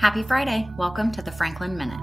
Happy Friday! Welcome to the Franklin Minute.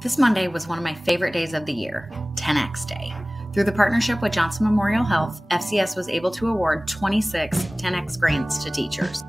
This Monday was one of my favorite days of the year, 10X Day. Through the partnership with Johnson Memorial Health, FCS was able to award 26 10X grants to teachers.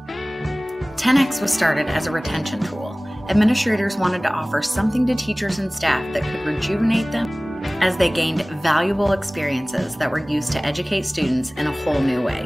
10X was started as a retention tool. Administrators wanted to offer something to teachers and staff that could rejuvenate them as they gained valuable experiences that were used to educate students in a whole new way.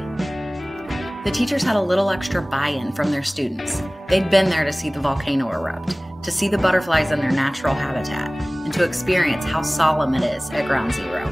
The teachers had a little extra buy in from their students. They'd been there to see the volcano erupt, to see the butterflies in their natural habitat, and to experience how solemn it is at Ground Zero.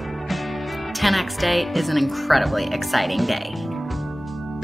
10X Day is an incredibly exciting day.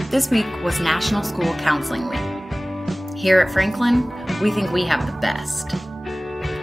This week was National School Counseling Week. Here at Franklin, we think we have the best.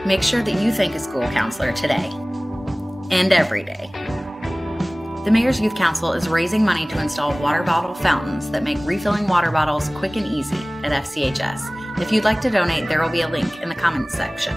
Make sure that you thank a school counselor today and every day. The Mayor's Youth Council is raising money to install water bottle fountains that make refilling water bottles quick and easy at FCHS. If you'd like to donate, there will be a link in the comments section.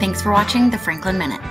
Thanks for watching the Franklin Minute.